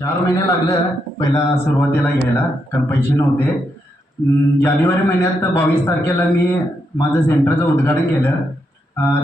चार महिने लागलं पहिला सुरुवातीला घ्यायला कारण पैसे नव्हते. जानेवारी महिन्यात बावीस तारखेला मी माझं सेंटरचं उद्घाटन केलं.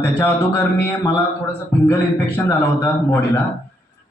त्याच्या अगोदर मी मला थोडंसं फिंगल इन्फेक्शन झालं होतं बॉडीला.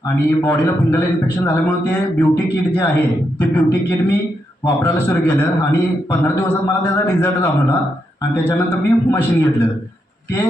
आणि बॉडीला फिंगल इन्फेक्शन झाल्यामुळे ते ब्युटी किट जे आहे ते ब्युटी किट मी वापरायला सुरू केलं. आणि पंधरा दिवसात मला त्याचा रिझल्ट जाणवला. आणि त्याच्यानंतर मी मशीन घेतलं. ते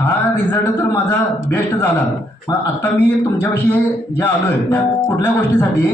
हा रिझल्ट तर माझा बेस्ट झाला. मग आत्ता मी तुमच्यापाशी जे आलो आहे त्या कुठल्या गोष्टीसाठी?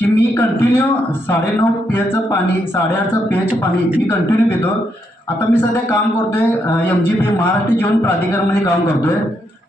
की मी कंटिन्यू साडेनऊ पेचं पाणी साडेआठचं पेचं पाणी मी कंटिन्यू पितो. आता मी सध्या काम करतोय M G P Maharashtra Jeevan प्राधिकरणमध्ये काम करतोय.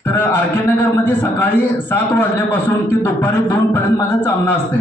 तर आर के नगरमध्ये सकाळी सात वाजल्यापासून ते दुपारी दोनपर्यंत माझं चालणं असते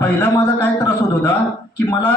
पहिला माझा काय त्रास होत होता की मला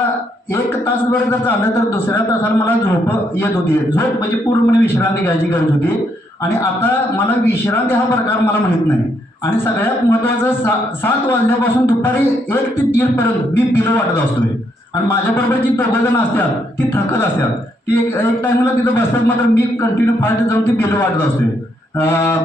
एक तासभर जर झालं तर दुसऱ्या तासाला मला झोप येत होती. झोप म्हणजे पूर्णपणे म्हणजे विश्रांती घ्यायची गरज होती. आणि आता मला विश्रांती हा प्रकार मला माहीत नाही. आणि सगळ्यात महत्त्वाचं सा सात वाजल्यापासून दुपारी एक ते दीडपर्यंत मी पिलं वाटत असतोय. आणि माझ्याबरोबर जी दोघं जण असतात ती थकत असतात. ती एक एक टाईमला तिथं बसतात मात्र मी कंटिन्यू फास्ट जाऊन ती बिलं वाटत असतोय.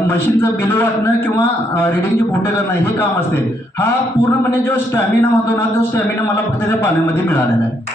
मशीनचं बिल वाटणं किंवा रिडिंगची फोटो करणं हे काम असते हा पूर्णपणे जो स्टॅमिना म्हणतो ना तो स्टॅमिना मला फक्त त्या पाण्यामध्ये मिळालेला आहे.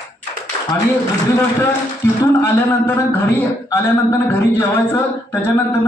आणि दुसरी गोष्ट तिथून आल्यानंतर घरी आल्यानंतर घरी जेवायचं त्याच्यानंतर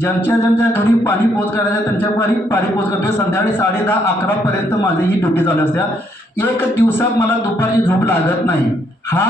ज्यांच्या ज्यांच्या घरी पाणी पोच करायचं त्यांच्या घरी पाणी पोच करतोय. संध्याकाळी साडे दहा अकरापर्यंत माझी ही ड्युटी चालू असत्या एक दिवसात मला दुपारची झोप लागत नाही. हा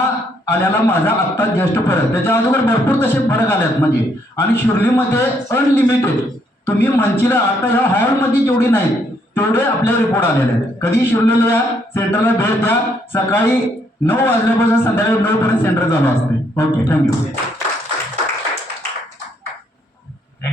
आल्याला माझा आत्ता ज्येष्ठ फरक. त्याच्या अगोदर भरपूर तसे फरक आल्यात म्हणजे. आणि शिर्लीमध्ये अनलिमिटेड तुम्ही म्हणशील आता ह्या हॉलमध्ये जेवढी नाही तेवढे आपले रिपोर्ट आलेले आहेत. कधी शिर्लीला या सेंटरला भेट द्या. सकाळी नऊ वाजल्यापासून संध्याकाळी नऊ पर्यंत सेंटर चालू असते ओके थँक्यू